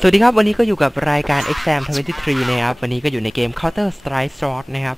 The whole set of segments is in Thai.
สวัสดีครับ วันนี้ก็อยู่กับรายการ Exam 23 นะครับ วันนี้ก็อยู่ในเกม Counter Strike Sword นะครับ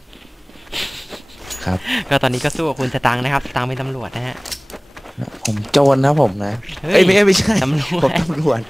ครับ ก็ตอนนี้ก็สู้กับคุณสตังค์นะครับ สตังค์เป็นตำรวจนะฮะ ผมโจรนะผมนะเฮ้เอ้ยยไม่ไม่ใช่ตำรวจ ผมตำรวจ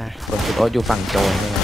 มาผมคุณโอ๊ตอยู่ฝั่งโจรใช่ไหม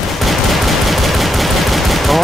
อ๋อ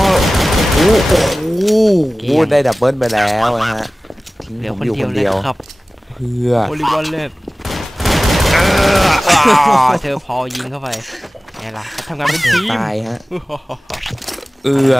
โอ้โหโอ้โหได้ดับเบิลไปแล้วนะฮะทิ้งเหลือผมคนอยู่เดีคยวนเลยเดียวครับ เพื่อโอลิวอนเลิฟ เธอพอยิงเข้าไปไงล่ะทำงานเป็นทีมตายฮะเอือ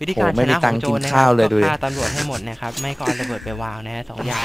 วิธีการไม่ชมีนะขตัองค์โจกิรนะคข้ารัวบเลยก็ดูดิฆ่าตำรวจให้หมดนะครับ ไม่ก็เอาระเบิดไปวางนะฮะสองอย่าง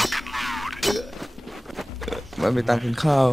ไม่มีตังค์กินข้าว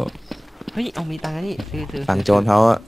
เฮ้ยเอามีตังค์นี่ซื้อซื้อฝั่งโจรเขาอะ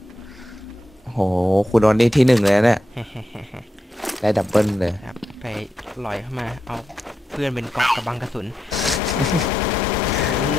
โหคุณโอ๊ตนี่ที่หนึ่งเลยนะเนี่ยได้ดับเบิลเลยครับไปลอยเข้ามา เอาเพื่อนเป็นเกาะกับบังกระสุน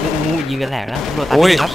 อู้ยิงกันแหลกแล้วตำรวจตามโอ้ไปยครับ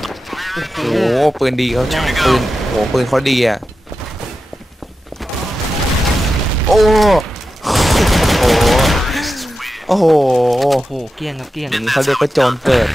โอ้โหปืนดีเขาปืนโอ้โหปืนเขาดีอะโอ้โหโอ้โหโอ้โหเกลี้ยงครับเกลี้ยงอย่างนี้เขาเรียกว่าโจรเกิด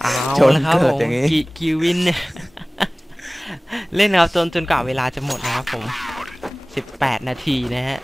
เอาโจรแล้วครับเกิผดมอย่างงี้ กีกีวินเนี่ยเล่นนะครับจนจนกว่าเวลาจะหมดนะครับผม 18 นาทีนะฮะ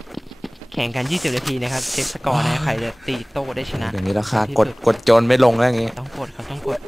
แข่งกัน 20 นาทีนะครับเช็คสกอร์นะใครจะตีโต้ได้ชนะ อย่างนี้ราคากดกดโจรไม่ลงแล้วอย่างนี้ ต้องกดครับต้องกด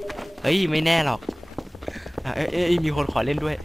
เฮ้ย ไม่แน่หรอกอะเอ้ยเอ้ยเอ้ยมีคนขอเล่นด้วย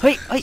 เฮ้ยเฮ้ย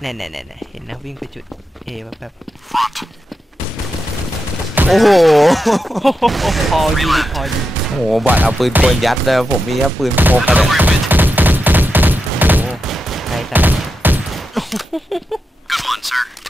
แน่แน่แน่แน่เห็นนะวิ่งไปจุด A แบบแบบโอ้โหพอยิงพอยิงโอ้โหบัตรเอาปืนกลยัดเลยผมมีแค่ปืนพกอะเนี่ยโอ้ใครจะ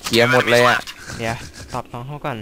เคลียร์หมดเลยอะเดี๋ยวตอบน้องเขาก่อน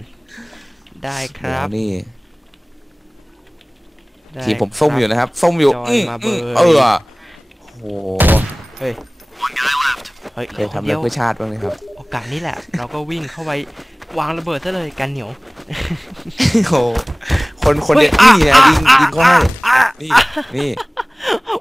ได้คเดี๋ยรับวนี่ได้ทีผมส้มอยู่นะครับ ส้มอยู่จอยอืมมาเบอืยมเออโอ้โหเฮ้ยเคยทำอะไรเดียวเพื่อชาติบ้างไหมครับ โอกาสนี้แหละ เราก็วิ่งเข้าไปวางระเบิดซะเลยกันเหนียวโอ้โหคนคนเดียวเฮ้นี่ยนะอะยิงอะยิงเขาให้อะนี่นี่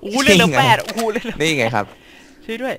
อู้เล่นเหลือนี่ไงแปดอู้เล่นเหลือนี่ไงครับช่วยด้วย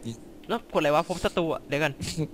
แล้วกดอะไรวะพบศัตรูอะเดี๋ยวกัน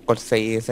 กด C C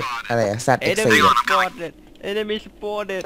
X อะไรอะ Z X C enemy อะ spotted enemy spotted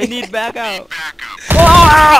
I need backup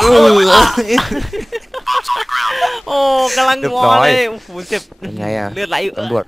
เออ โอ้กำลังเรียบงอร้อย เลยโอ้โหเจ็บเป็นไงอะเลือดไหลตำรวจ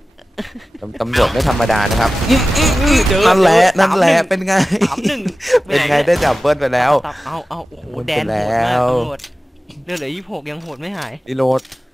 ตำตำรวจไม่ธรรมดานะครับเจอนั่นแหละเจอนั่นแหละสามเป็นไง สามหนึ่งเป็นไงได้ดับเบิลไปแล้ว ตับเอาเอาโอ้โหโดนแดนไปโหดแล้มากวตำรวจเลือดเหลือยี่หกยังโหดไม่หายรีโหลดอืม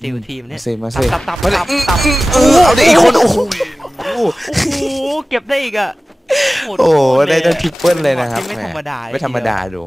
ซิลทีมเนี่ยมาสิมาสิตับตับมาดิตับตับเออเอาดิอีกคนโอ้โหโอ้โหเก็บได้อีกอะโหดโอ้โหโคตรได้เลยตั้งทริปเปิลเลยนะครับที่ไม่แหธรรมดาไม่ธรรมดาดู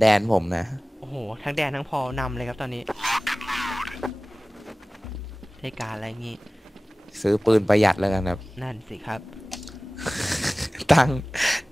แดนผมนะ โอ้โห ทั้งแดนทั้งพอนำเลยครับตอนนี้ได้การอะไรงี้ ซื้อปืนประหยัดแล้วกันครับ นั่นสิครับ ตังค์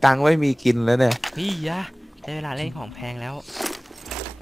ตังค์ไม่มีกินแล้วเนี่ยพี่ยะได้เวลาเล่นของแพงแล้ว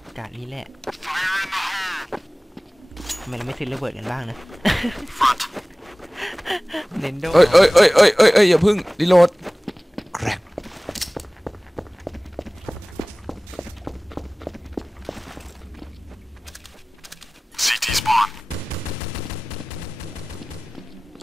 โอกาสนี้แหละทำไมเราไม่ซื้อระเบิดกันบ้างนะเนนโดเอ้ยเอ้ยเอ้ยเอ้ยเอ้ยเอ้ยอย่าพึ่งรีโหลดแกรบ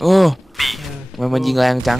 โอ้เออมันมันยิงแรงจัง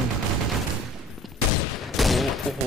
โอ้โห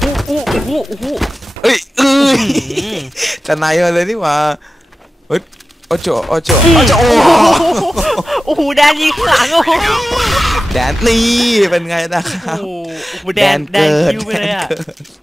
โอ้โห โอ้โห โอ้โห เอ้ยเอ้ยอืมจะไหนมาเลยนี่หว่าเฮ้ย โอ้โจโอ้โจโอ้โจโอ้โอ้โหแดนยิงข้างหลังโอ้โหแดนนี่เป็นไงนะครับโอ้โหแดนแดนคิวไปเลยอะ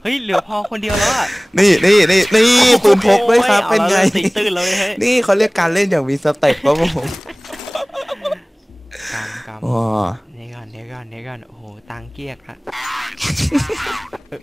เฮ้ยเหลือพอคนเดียวแล้วอะนี่นี่นี่นี่ปืนพกด้วยครับเป็นไงอาละติดตื้นเลยเฮ้ยนี่เขาเรียกการเล่นอย่างมีสเต็ปครับผมกำกำอ๋อเดี๋ยวก่อนเดี๋ยวก่อนเดี๋ยวก่อนโอ้โหตังเกียกละเออ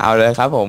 เอาเลยครับผม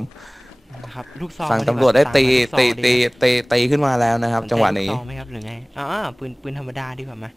นะครับลูกซองฝั่งมาตำรวจได้ตีลูกซองตีดีตีกว่าตีตีขึ้นมาแล้วนะครับ จังหวะนี้สนใจลูกซองไหมครับหรือไงอ่าปืนปืนธรรมดาดีกว่าไหม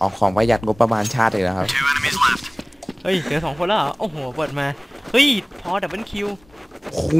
ออกของประหยัดงบประมาณชาติเลยนะครับเฮ้ยเหลือสองคนแล้วเหรอโอ้โหเปิดมาเฮ้ยพอดับเบิลคิวโอ้โห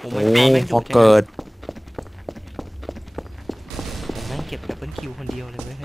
โอ้โอ้โหโหแม่งพอดุจังเกิดผมแม่งเก็บดับเบิลคิวคนเดียวเลยเว้ย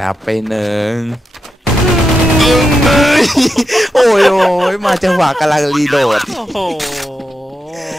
เฮ้ยดับไปหนึ่งเอ้ยโอ้ยโอ้ยมาจังหวะกำลังรีโหลด โอ้โห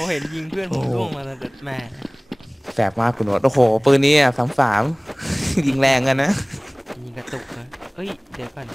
เห็นยิงเพื่อนผมโอ้ร่วงมาแล้วแม่แสบมากคุณโนตโอ้โห ปืนนี้อะสามสามยิงแรงกันนะ ยิงกระตุกนะเฮ้ย เดี๋ยวก่อน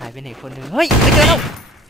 หายไปไหนคนหนึ่งเฮ้ยไปเจอแล้ว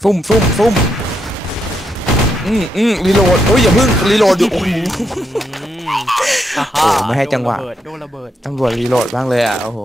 ซุ่มซุ่มซุ่มอืมอืมรีโหลดโอ้ยอย่าเพิ่งรีโหลดอยู่โอ้โหอืมอ่าโอ้ไม่ให้จังหวะโดนระเบิดโดนระเบิดตำรวจรีโหลดบ้างเลยอะโอ้โห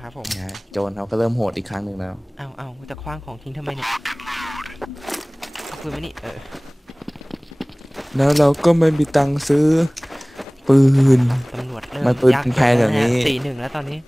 เอาละครับผมเนี่ยโจรเขาก็เริ่มโหดอีกครั้งหนึ่งแล้วเอาเอาจะคว้างของทิ้งทำไมเนี่ยเอาปืนมานี่เออแล้วเราก็ไม่มีตังค์ซื้อ ปืน ตำรวจเริ่มมันปืนยากแพงแบบนี้ สี่หนึ่งแล้วตอนนี้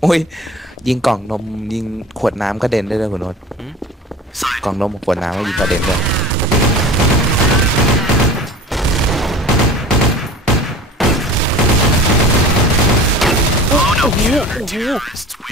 โอ้ย ยิงกล่องนมยิงขวดน้ำกระเด็นได้เลยคุณโนตหืม กล่องนมกับขวดน้ำก็ยิงกระเด็นเลย โอ้โห โอ้โห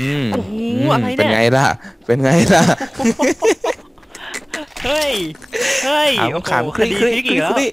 อืมโอ้โหมอะไรเนี่ย เป็นไงล่ะ เป็นไงล่ะ เฮ้ย เฮ้ยขามโอ้โหขามคคลิดีคลิพลิกอีกแล้วคลิ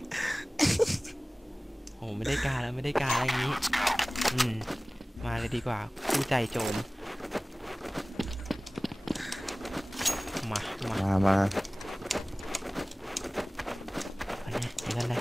โอ้โหไม่ได้การแล้วไม่ได้การอะไรอย่างนี้ อืม มาเลยดีกว่าคู่ใจโจร มา มามามาเอาเนี่ยอยู่นั่นเลย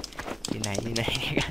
อยู่ไหนอยู่ไหนเนี่ยกัน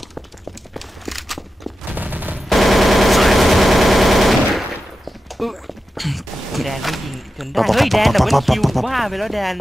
แดนไม่ยิงจนได้ เฮ้ยแดนแต่ว่าคิวว่าไปแล้วแดน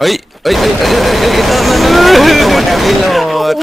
เฮ้ยเฮ้ยเฮ้ยเฮ้ยเฮ้ยเฮ้ยเอ้ยมันแบบนี้โหลด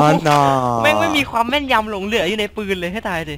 อ๋อน่าแม่งไม่มีความแม่นยำหลงเหลืออยู่ในปืนเลยให้ตายดิ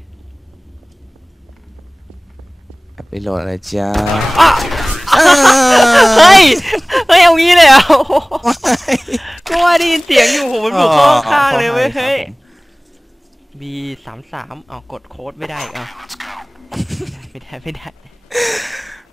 ไปโหลดอะไรจ้าเฮ้ย เฮ้ยเอางี้เลยอะก็ว่าได้ยินเสียงอยู่ผมมันบุกข้างเลยเว้ยเฮ้ย B สามสามเอากดโค้ดไม่ได้อีกเอาไม่ได้ไม่ได้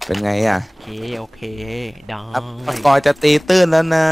เป็นไงอะ โอเคโอเคดังอัปปกรณ์จะตีตื้นแล้วนะ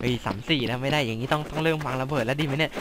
เฮ้ยสามสี่แล้วไม่ได้อย่างนี้ต้องต้องเริ่มวางระเบิดแล้วดีไหมเนี่ย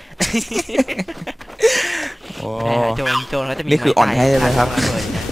โอ้แหมโจรโจรเขาจะมีนี่คืออ่อนให้เลยนะครับวางระเบิดนะ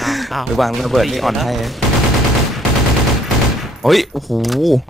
เอาเอาหรือวางระเบิดนี่อ่อนให้โอ้ยโอ้โห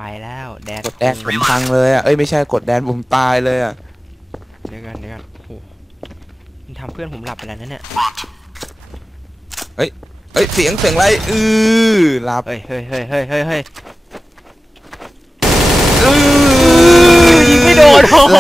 ไปแล้วแดนกดแดนผมพังเลยอะเอ้ยไม่ใช่กดแดนผมตายเลยอะเดี๋ยวกันเดี๋ยวกันโอ้โหมัน ทำเพื่อนผมหลับไปแล้วนะเนี่ยเอ้ยเสียงเสียงอะไรอือหลับเฮ้ยเฮ้ยเฮ้ยเฮ้ยเฮ้ยเฮ้ยอือยิงไม่โดนโอ้โห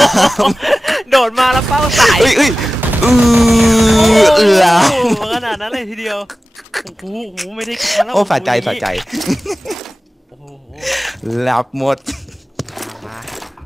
โดดมาแล้วเป้าสายเอ้ยเอ้ยอือเอือโโหขนาดนั้นเลยทีเดียวโอ้โหโอ้โหไม่ได้การแล้วโอ้สะใจสะใจโอ้โหหลับหมดมา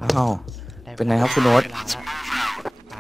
อ้าวด้เป็นไงครับคุณโน้ตเวล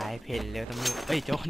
าละไปเพนเร็วตำรวจเอ้ยโจร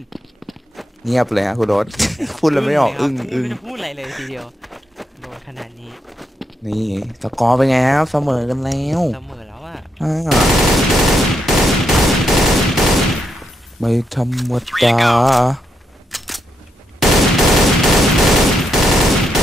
เงียบเลยฮะคุณโรสพูดแล้วไม่ออกอึ้งเลยครับอึ้งไม่ได้พูดอะไรเลยทีเดียวโดนขนาดนี้ นี่สกอร์เป็นไงครับเสมอกันแล้วเสมอแล้วอะอ่าไม่ธรรมดา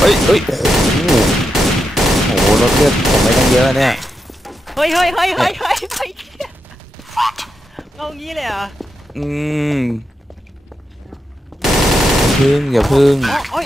เฮ้ยเฮ้ยโอ้โหโอ้โหรถเลือดผมไม่ตั้งเยอะเนี่ย เฮ้ยเฮ้ยเฮ้ยเฮ้ยเฮ้ยเฮ้ยเอางี้เลยเหรอะ อืมอย่าพึ่งอย่าพึ่งอ๋อโอ้ย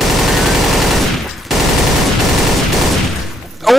โอ้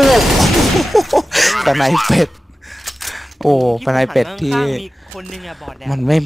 ปลาไหนเป็ด โอ้ปลาไหนเป็ดที่ข้างๆมีคนหนึงอะบอดแดงมันไม่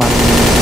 มัน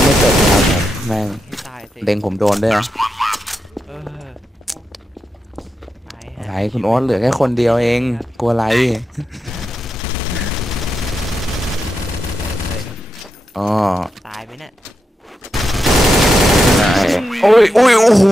ไม่เป็ดนะครับผมแม่งให้ตายสิเล็งผมโดนด้วยนะเออไปฮะอะไรคุณโอ๊ตเหลือแค่คนเดียวเอง กลัวอะไรเฮ้ยอ๋อ ตายไหมเนี่ย ไหน โอ้ยโอ้ยโอ้โห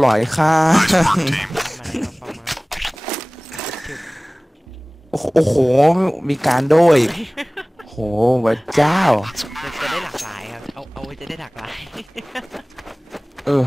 หลอยข้างมาแล้วประมาณโอ้โหโอ้โห มีการโด้วยโอ้โหพระเจ้าจะจะได้หลากหลายครับ เอาเอาไว้จะได้หลากหลาย เออ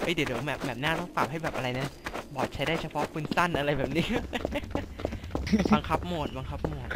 เฮ้ยเดี๋ยวเดี๋ยวแมปแมปหน้าต้องปรับให้แบบอะไรนะ บอร์ดใช้ได้เฉพาะปืนสั้นอะไรแบบนี้ บังคับโหมด บังคับโหมด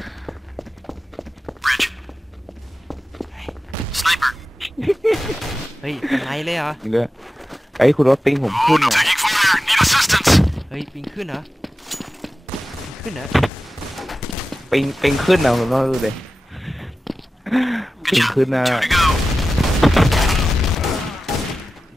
เฮ้ยเป็นไงเลยเหรอนี่เลยไอ้ยคุณรถปิงผมขึ้นอะเฮ้ยปิงขึ้นเหรอปิงขึ้นเหรอปิงปิงขึ้นนะคุณรถดูดิปิงขึ้นนะ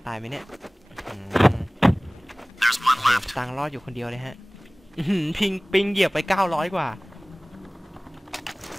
ตายไหมเนี่ยอืมโหตังค์รอดอยู่คนเดียวเลยฮะอื้อหือพิงปิงเหยียบไปเก้าร้อยกว่า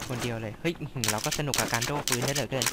คนเดียวเลย เฮ้ยอื้อหือเราก็สนุกกับการโดปืนได้เหลือเกิน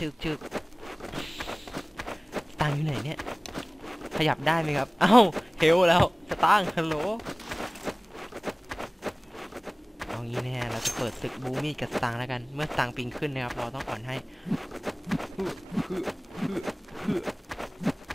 ชึกชึกตังค์อยู่ไหนเนี่ย ขยับได้ไหมครับ เอ้าเฮลแล้วสตางค์ฮัลโหลเอางี้นะฮะเราจะเปิดศึกบูมี่กับสตางค์แล้วกัน เมื่อสตางค์ปิงขึ้นนะครับ เราต้องอ่อนให้ฮึฮึฮึฮึ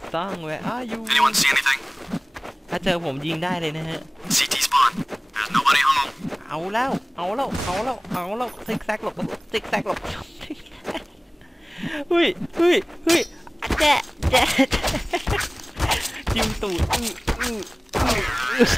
สตางค์ where are you Anyone see anything? ถ้าเจอผมยิงได้เลยนะฮะ CT spawn. There's nobody home. เอาแล้ว เอาแล้ว เอาแล้ว เอาแล้วซิกแซกหลบซิกแซกหลบ เฮ้ยเฮ้ยเฮ้ยแจ๊ะแจ๊ะแจ๊ะจิ้มตูดอื้ออื้ออื้ออื้อ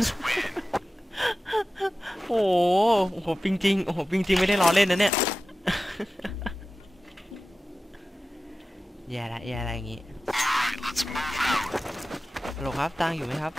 โอ้โหโอ้โหปิงจริงโอ้โหปิงจริงไม่ได้ล้อเล่นนะเนี่ยแย่ละแย่ละอย่างงี้ Alright, let's move out. ฮัลโหลครับตังอยู่ไหมครับ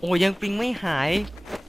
โอ้ยังปิงไม่หาย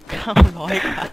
เก้าร้อยครับ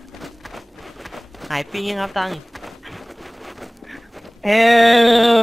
หายปิงยังครับตัง เอ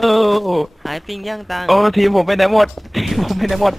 วหายปิงยังตังโอ้ทีมผมไปไหนหมดทีมผมไปไหนหมด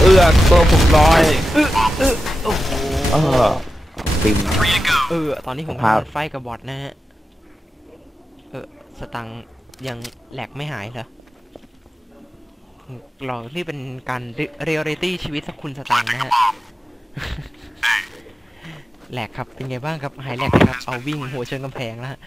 เอือกตัวผมลอยโอ้โหเออปิง Free to go. เออตอนนี้ผมครับกำลังไฟกับบอทนะฮะเออสตังค์ยังแหลกไม่หายเหรอเราที่เป็นการเรียลลิตี้ชีวิตสักคุณสตังค์นะฮะแหลกครับเป็นไงบ้างครับหายแหลกไหมครับเอาวิ่งหัวเชิงกำแพงแล้วฮะ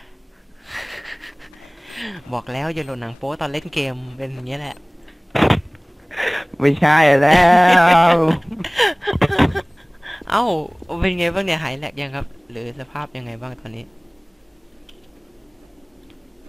บอกแล้วอย่าโหลดหนังโป๊ตอนเล่นเกมเป็นอย่างเงี้ยแหละ ไม่ใช่แล้ว เอ้า เป็นไงบ้างเนี่ยหายแหลกยังครับ หรือสภาพยังไงบ้างตอนนี้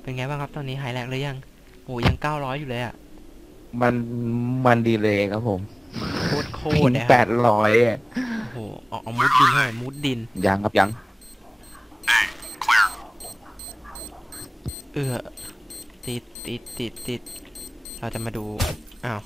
เป็นไงบ้างครับตอนนี้หายแหลกหรือยังโหยังเก้าร้อยอยู่เลยอะมันมันดีเลยครับผมโคตรโคปิตงรเลยคแปรับดร้อยโอ้โหเอาเอามุดดินเท่าไหร่มุดดิน ยังครับยัง Hey, clear. เออ ติดติดติดติดเราจะมาดู อ้าว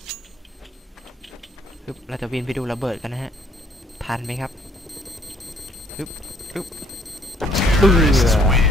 ปึ๊บเราจะวินไปดูระเบิดกันนะฮะ ทันไหมครับปึ๊บปึ๊บเบื่อ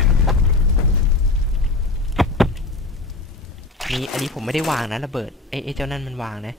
นี่อันนี้ผมไม่ได้วางนะระเบิดไอ้ไอ้เจ้านั่นมันวางนะ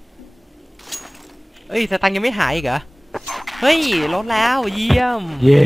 เอ้ยสตังค์ยังไม่หายอีกเหรอ เฮ้ยลดแล้วเยี่ยม เย่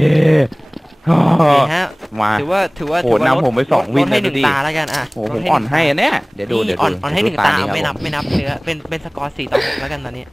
อ้อนี่ฮะ มา ถือว่าถือว่าโหถือว่านำผมไปสองลดวินลดให้เลยหนึ่งดูดิ ตาแล้วกันอะโหลผดมให้อ่อนนึ่งให้อันเนี้ยเดี๋ยวดูนี่เดี๋ยวอ่อดูนอ่อนให้หนึ่งดูตานี้ไม่คนัรับบไม่นับเนื้อเป็นเป็นสกอร์สี่ต่อหกแล้วกันตอนนี้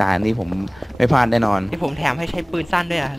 ตานี้ผมไม่พลาดแน่นอน ที่ผมแถมให้ใช้ปืนสั้นด้วยอะ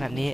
แบบนี้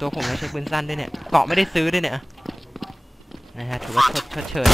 ตัวผมไม่ใช้ปืนสั้นด้วยเนี่ยเกาะไม่ได้ซื้อด้วยเนี่ยนะฮะถือว่าชดชดเชย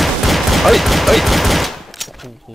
เอ้ยเอ้ย โอ้โห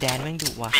แดนแม่งดุว่ะ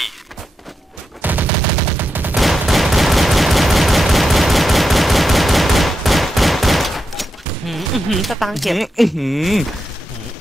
หืมอื้อหือสตางค์เก็บอื้อหือ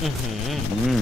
อื้อหืออืม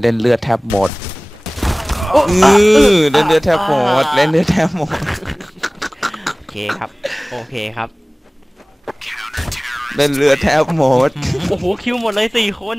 เล่นเลือดแทบหมดโอ้อือเล่นเลือดแทบหมดเล่นเลือดแทบหมดโอเคครับ โอเคครับ เล่นเลือดแทบหมดหืมโอ้โหคิวหมดเลยสี่คน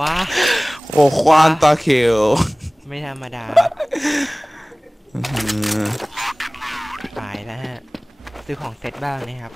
ว้าโอ้ควานตาเขียวไม่ธรรมดาอื้อหือตายแล้วฮะซื้อของเซตบ้างนะครับ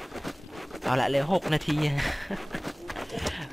เอาละเหลือหกนาที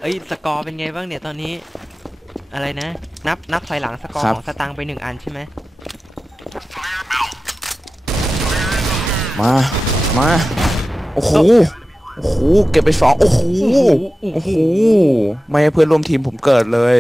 เอ้ยสกอร์เป็นไงบ้างเนี่ยตอนนี้ อะไรนะ นับนับถอยหลังสกอร์ของสตางค์ไปหนึ่งอันใช่ไหมมา มา โอ้โห โอ้โห เก็บไปสองโอ้โห โอ้โห ไม่ให้เพื่อนร่วมทีมผมเกิดเลย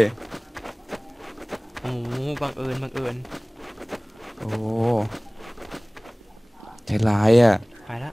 โอ้โหบังเอิญบังเอิญโอ้ใจร้ายอะ ไปละ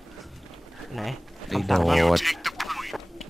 ไหน รีคำโดสั่งว่าด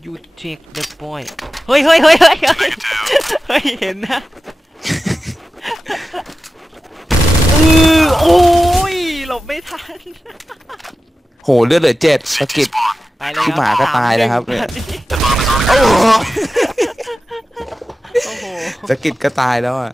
you take the point เฮ้ยเฮ้ยเฮ้ยเฮ้ยเฮ้ยเฮ้ยเห็นนะเออโอ้ยหลบไม่ทัน โหเลือดเหลือเจ็ดสะกิด ไปเลยที่หมาก็ตายเลยครับเนี่ย The bomb is on โอ้โหโอ้โหสะกิดก็ตายแล้วอะ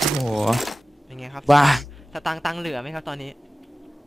โอ้โหเป็นไงครับบ้าสตังค์ตังค์เหลือไหมครับตอนนี้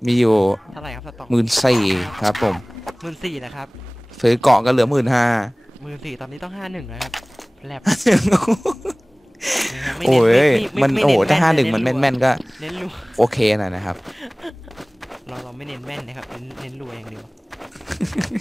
มีอยู่เท่าไหร่ครับสตองหมื่นสี่ครับผมหมื่นสี่นะครับซื้อเกาะก็เหลือหมื่นห้าหมื่นสี่ตอนนี้ต้องห้าหนึ่งนะครับแลบนะครับไม่โอ้เน้นยไไมันไโอ้โหเถ้าห้าหนึ่งมันเรัวแม่นๆก็เน้นรัวโอเคหน่อยนะครับ เราเราไม่เน้นแม่นนะครับเน้นเน้นรัวอย่างเดียว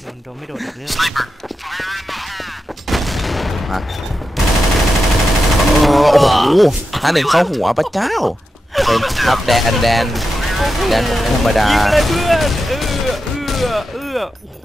โดนโดนไม่โดนอีกเรื่อง sniper. โอ้โหห้าหนึ่งเข้าหัวพระเจ้าเป็นครับแดนแดน แดนผมไม่ธรรมดายิงเลยเพื่อนเออเออเออโอ้โห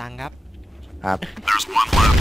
ตังค์ครับครับ There's one left.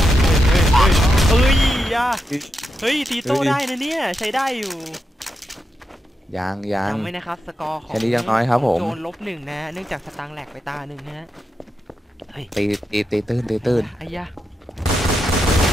เฮ้ยเอ้ยอยาเฮ้ยตีโต้เฮ้ยได้นะเนี่ยใช้ได้อยู่ยังยังจำไว้นะครับสกอร์ของแค่นี้ยังน้อยครับผมโจนลบหนึ่งนะเนื่องจากสตางค์แหลกไปตาหนึ่งนะฮะเฮ้ยตีตีตีตื้นตีตื้นไอ้ยะ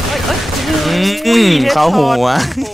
เอ้ยเอ้ยอืมเข้าหัวโอ้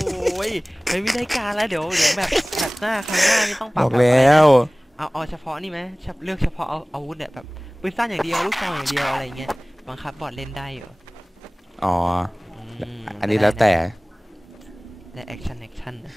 ยเฮ้ยไม่ได้การแล้วเดี๋ยวเดี๋ยวแบบแบบหน้าครั้งหน้านี่ต้องปบรับอกแล้ว เอาเอาเฉพาะนี่ไหมเฉพาะเลือกเฉพาะเอาอาวุธเนี่ยแบบปืนสั้นอย่างเดียวลูกซองอย่างเดียวอะไรเงี้ยบังคับบอดเล่นได้อยู่อ๋อมอันนี้แล้วแต่ได้แอคชั่นแอคชั่นนะ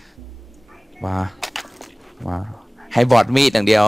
มามาให้บอดมีดอย่างเดียว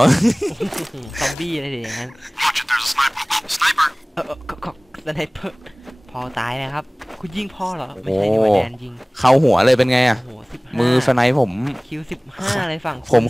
ซอมบี้อะไรอย่างนั้น Watch it, there's a sniper. Sniper! เออเออก็ก็สไนเปอร์พ อตายนะครับ คุณยิงพ่อเหรอ ไม่ใช่นี่ว่าแดนยิงเข้าหัวเลยเป็นไงอะ โอ้โหสิบห้ามือสไนป์ผม คิวสิบห้าอะไรฝั่งผม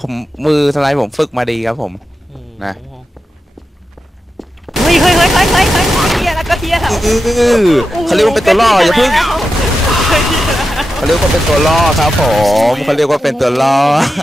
ผมมือสไนป์ผมฝึกมาดีครับผม โอ้โหนะ เฮ้ยเฮ้ยเฮ้ยเฮ้ยเฮ้ยเฮ้ยเฮียแล้วก็เฮียแล้วอื้อเขาเรียกว่าเป็นตัวล่ออย่าเพิ่งเขาเรียกว่าเป็นตัวล่อครับ ผมเขาเรียกว่าเป็นตัวล่อ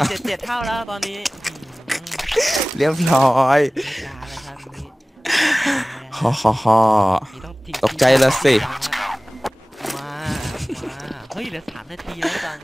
เจ็ดเจ็ดเท่าแล้วตอนนี้อืมเรียบร้อยไม่กล้าแล้วครับนี่ฮ่อฮ่อฮ่อนี่ต้ องจริงตกใจแล้วสิ มามาเฮ้ยเหลือสามนาทีแล้วจัง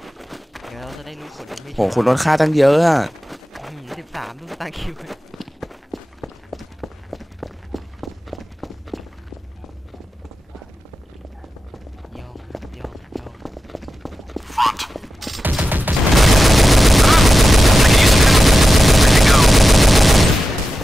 เดี๋ยวเราจะได้รู้ผลไม่โหคุณโดนฆ่าตั้งเยอะอะสิบสามดูสตาร์คิวย่องย่องย่อง Front.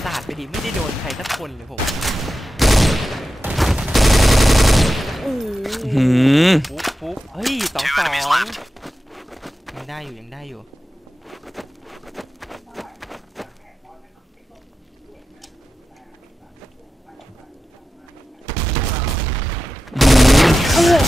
สาดไปดิไม่ได้โดนใครสักคนเลยผมโอ้ หืมฟุกฟุกเฮ้ยสองสองยังได้อยู่ยังได้อยู่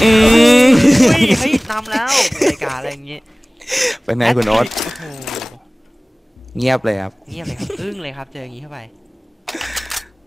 อืมเฮ้ยเฮ้ยนำแล้วรายการอะไรอย่างงี้เป็นไงคุณโอ๊ตโอ้โหเงียบเลยครับ เงียบเลยครับ อึ้งเลยครับ เจออย่างงี้เข้าไป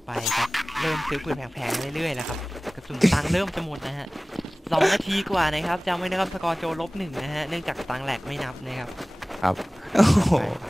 ไปครับเริ่มซื้อปืนแพงๆเรื่อยๆแล้วครับกระสุนตังค์เริ่มจะหมดนะฮะสองนาทีกว่านะครับจำไว้นะครับสกอร์โจลบหนึ่งนะฮะเนื่องจากตังค์แหลกไม่นับนะครับโอ้โหไป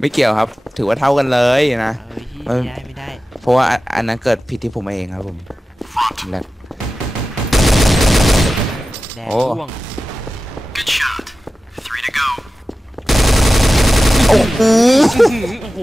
ไม่เกี่ยวครับ ถือว่าเท่ากันเลยนะ ๆเอ้ยไม่ได้ไม่ได้เพราะว่าอันอันนั้นเกิดผิดที่ผมเองครับผมและ แดดโอ้ ร่วง Good shot. Three to go. โอ้โหโอ้โห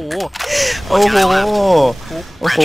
โอ้โหฟุกโอ้โห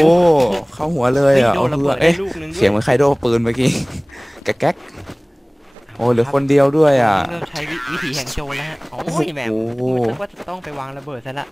เข้าหัวเลยเฮ้ยอะโดนระเพื่เบิอดเอ๊ะได้ลูกนึงด้วยเสียงเหมือนใครโดนปืนเมื่อกี้แก๊กแก๊กโอ้เหลือคนเดียวด้วยอะเริ่มใช้วิวิถีแห่งโจรแล้วฮะโอ้โอ้โหยแหมนึกว่าจะต้องไปวางระเบิดซะละ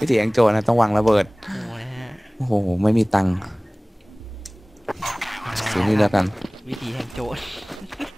วิธีแองโจรนะต้องวางระเบิดโอ้นะฮะโอ้โหไม่มีตังค์ซื้อนี่แล้วกัน วิธีแห่งโจรไ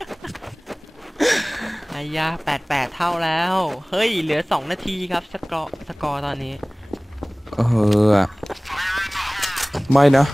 อ้ยาแปดแปดเท่าแล้ว เฮ้ย เหลือสองนาทีครับ สกอร์สกอร์ตอนนี้ เออ ไม่นะ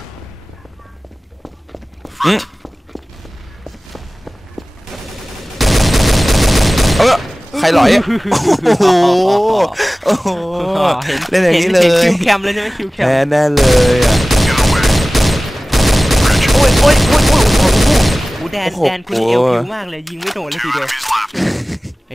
อืมเออใครหลอยอะโอ้โหโอ้โหเห็นเล่นอย่างนี้ห็เลยห็คิวแคมเลยใช่ไหมคิวแคมแพ้แน่เลยอะ Get away. โอ้ยโอ้ยโอ้ยโอ้ยโอ้ยโอ้ยโอ้ยแดนโอ้โห แดนคุณเอลคิวมากเลยยิงไม่โดนเลยทีเดียว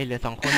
Enemies left. เฮ้ยเหลือสองคน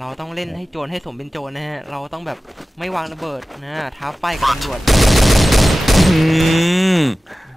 เราต้องเล่นให้โจรให้สมเป็นโจรนะฮะ เราต้องแบบไม่วางระเบิดนะท้าไฟกับตำรวจอืม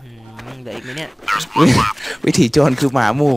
อืมเหลืออีกไหมเนี่ย There's one left. วิถีโจรคือหมาหมู่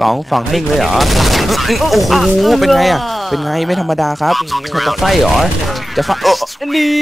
สองฝั่งนิ่งเลยเหรอ โอ้โห เป็นไงอะ เป็นไงไม่ธรรมดาครับจะไฟเหรอ จะไฟโอ้นี่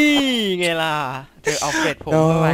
ไงล่ะเจอเอาเฟรดผมโอ้เข้าไป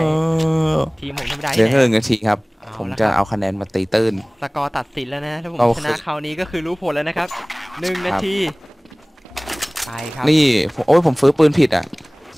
ทีมผมธรรมดาเหลืที่อไหนหนึ่งนาทีครับเอา ผมละจะครับเอาคะแนนมาตีตื้นสกอร์ตัดสินแล้วนะถ้าผมเอาชนะคราวนี้ก็คือรู้ผลแล้วนะครับหนึ่งนาทีไปครับนี่ผมโอ้ยผมซื้อปืนผิดอะ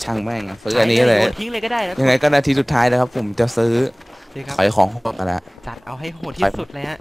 ช่างแม่งอะซื้ออันนี้เลยโทิ้งเลยก็ได้แล้วยังไงก็นาทีสุดท้ายแล้วครับ ผมจะซื้อสิครับถอยของหกมาแล้วจัดเอาให้โหดที่สุดเลยฮะ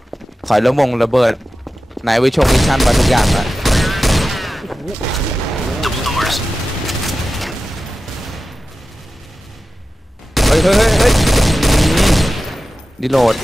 ถอยแล้วมงระเบิดนายวิชงมิชชั่นมาทุกอย่างแล้ว Double doors. เฮ้ยเฮ้ยเฮ้ยเฮ้ยอืม ดีโหลด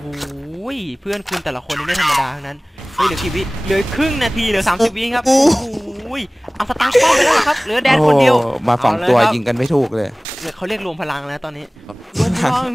โอ้ยเพื่อนคุณแต่ละคนนี่ไม่ธรรมดาทั้งนั้นเฮ้ยเหลือกี่วิเหลือครึ่งนาทีเหลือสามสิบวิครับโอ้โอ้ยเอาสตาร์ทป้อมไปแล้วเหรอครับเหลือแดนคนเดียวโอ้มาสองเอาเลยตัวครับยิงกันไม่ถูกเลยเหลือเขาเรียกรวมพลังนะตอนนี้รวมพลัง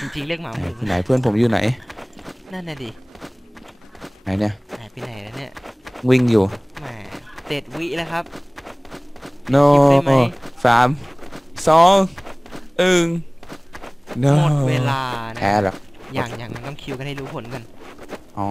จริงๆเรียกหมาหมูไหนเพื่อนผมอยู่ไหน นั่นน่ะดิไหนเนี่ยหายไปไหนแล้วเนี่ยวิ่งอยู่แหมเจ็ดวิแล้วครับ no หยิบได้ไหม สาม สองหนึ่ง no หมดเวลานะแพ้แล้วอย่างอย่างมันต้องคิวกันให้รู้ผลกันอ๋อ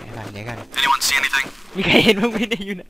เดี๋ยวกันเดี๋ยวกัน Anyone see anything? มีใครเห็นบ้างไหมเนี่ยอยู่ไหน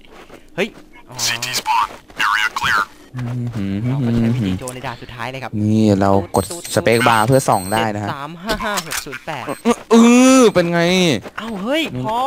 เฮ้ยอ๋อ CT spawn. Area clear. เราก็ใช้วิธีโจรในด่านสุดท้ายเลยครับนี่เรากดสเปคบาร์เพื่อส่องได้นะฮะสามห้าห้าหกศูนย์แปดเออเป็นไง เอ้าเฮ้ยพอ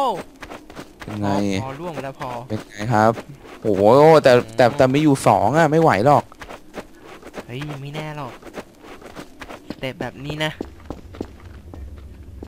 เป็นไงพอพอล่วงไปแล้วพอเป็นไงครับ โอ้โหแต่แต่แต่ไม่อยู่สองอะไม่ไหวหรอก เฮ้ยไม่แน่หรอกสเต็ปแบบนี้นะ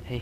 เฮ้ย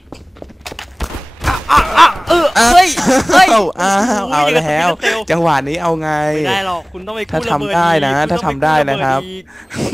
อะอะอะเออเฮ้ยเฮ้ยอ้าวอ้าวเอาโยแล้วเดี๋ยกับจังหวะนี้เอาไงไม่ได้หรอกคุณต้องไปถ้ากู้ทำระเบิดได้นะอีกถ้าคุณต้องทำได้ปกู้นะครับเบิดอีก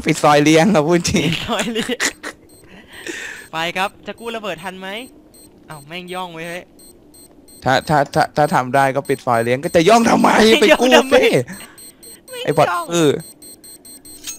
ปิดซอยเลี้ยงครับพูดจริงซอยเรียกไปครับจะกู้ระเบิดทันไหมเอ้าแม่งย่องไว้เฮ้ย ถ้าถ้าถ้าถ้าทำได้ก็ปิดซอยเลี้ยงก็จะย่องทำไมไปกู้ย่องทำไมเฟ่ไอ้บอดย่องเออ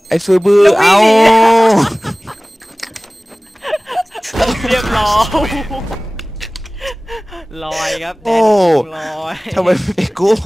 ไอ้ซื้อบื้อแล้ววิ่เอางหนีเรียบร้อยลอยครับแดโอ้นลอยทำไมไม่ไปกู้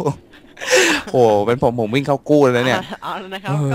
โหเป็นผมผมวิ่งเข้ากู้แล้วเนี่ยเอาแล้วนะครับก็